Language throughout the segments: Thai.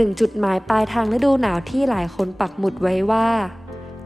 หนึ่งจุดหมายปลายทางฤดูหนาวที่หลายคนปักหมุดไว้ว่า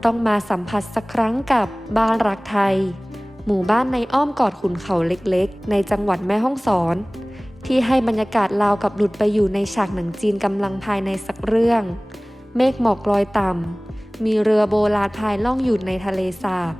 ต้องมาสัมผัสสักครั้งกับบ้านรักไทย หมู่บ้านในอ้อมกอดขุนเขาเล็กๆ ในจังหวัดแม่ฮ่องสอน ที่ให้บรรยากาศราวกับหลุดไปอยู่ในฉากหนังจีนกำลังภายในสักเรื่อง เมฆหมอกลอยต่ำมีเรือโบราณพายล่องอยู่ในทะเลสาบ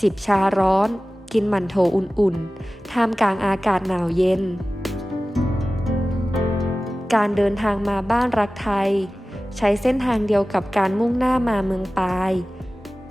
จิบชาร้อน กินหมันโถอุ่นๆท่ามกลางอากาศหนาวเย็น การเดินทางมาบ้านรักไทย ใช้เส้นทางเดียวกับการมุ่งหน้ามาเมืองปาย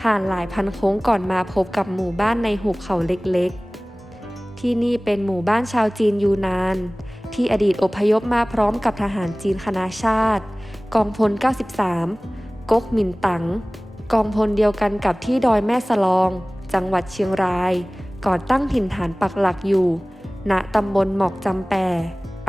ผ่านหลายพันโค้งก่อนมาพบกับหมู่บ้านในหุบเขาเล็กๆ ที่นี่เป็นหมู่บ้านชาวจีนยูนาน ที่อดีตอพยพมาพร้อมกับทหารจีนคณะชาติ กองพล 93 ก๊กหมินตัง กองพลเดียวกันกับที่ดอยแม่สลอง จังหวัดเชียงราย ก่อนตั้งถิ่นฐานปักหลักอยู่ณตำบลหมอกจำแป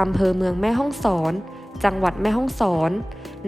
อำเภอเมืองแม่ฮ่องสอน จังหวัดแม่ฮ่องสอน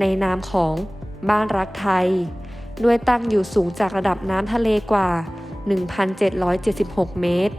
ในนามของบ้านรักไทย ด้วยตั้งอยู่สูงจากระดับน้ำทะเลกว่า 1,776 เมตร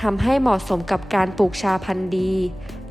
ทำให้เหมาะสมกับการปลูกชาพันธุ์ดี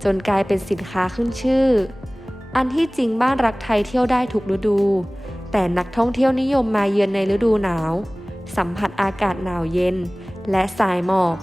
จนกลายเป็นสินค้าขึ้นชื่อ อันที่จริงบ้านรักไทยเที่ยวได้ทุกฤดู แต่นักท่องเที่ยวนิยมมาเยือนในฤดูหนาว สัมผัสอากาศหนาวเย็น และสายหมอก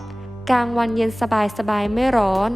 กลางวันเย็นสบายๆไม่ร้อน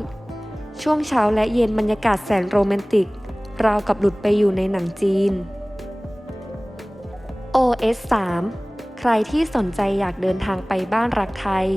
ช่วงเช้าและเย็นบรรยากาศแสนโรแมนติก ราวกับหลุดไปอยู่ในหนังจีน OS 3 ใครที่สนใจอยากเดินทางไปบ้านรักไทย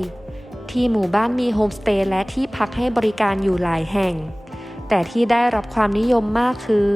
ที่หมู่บ้านมีโฮมสเตย์และที่พักให้บริการอยู่หลายแห่ง แต่ที่ได้รับความนิยมมากคือ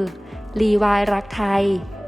รีวายรักไทย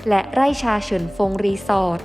และไร่ชาเฉินฟงรีสอร์ท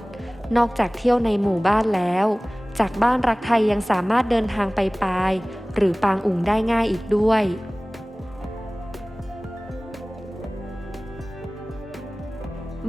นอกจากเที่ยวในหมู่บ้านแล้ว จากบ้านรักไทยยังสามารถเดินทางไปปาย หรือปางอุ๋งได้ง่ายอีกด้วย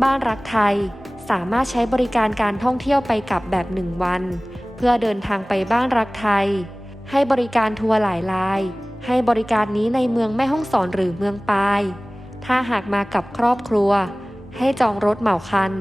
บ้านรักไทย สามารถใช้บริการการท่องเที่ยวไปกลับแบบหนึ่งวัน เพื่อเดินทางไปบ้านรักไทย ให้บริการทัวร์หลายลาย ให้บริการนี้ในเมืองแม่ฮ่องสอนหรือเมืองปาย ถ้าหากมากับครอบครัว ให้จองรถเหมาคัน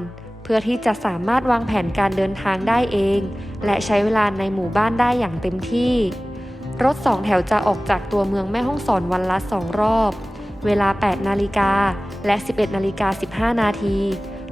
เพื่อที่จะสามารถวางแผนการเดินทางได้เอง และใช้เวลาในหมู่บ้านได้อย่างเต็มที่ รถสองแถวจะออกจากตัวเมืองแม่ฮ่องสอนวันละสองรอบ เวลา 8 นาฬิกา และ 11 นาฬิกา 15 นาที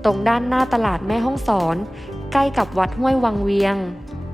ตรงด้านหน้าตลาดแม่ฮ่องสอน ใกล้กับวัดห้วยวังเวียง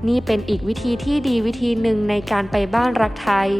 นี่เป็นอีกวิธีที่ดีวิธีหนึ่งในการไปบ้านรักไทย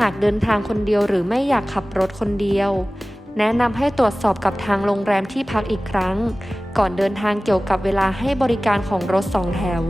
หากเดินทางคนเดียวหรือไม่อยากขับรถคนเดียว แนะนำให้ตรวจสอบกับทางโรงแรมที่พักอีกครั้ง ก่อนเดินทางเกี่ยวกับเวลาให้บริการของรถสองแถว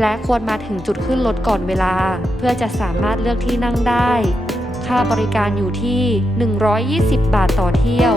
และควรมาถึงจุดขึ้นรถก่อนเวลา เพื่อจะสามารถเลือกที่นั่งได้ ค่าบริการอยู่ที่ 120 บาทต่อเที่ยว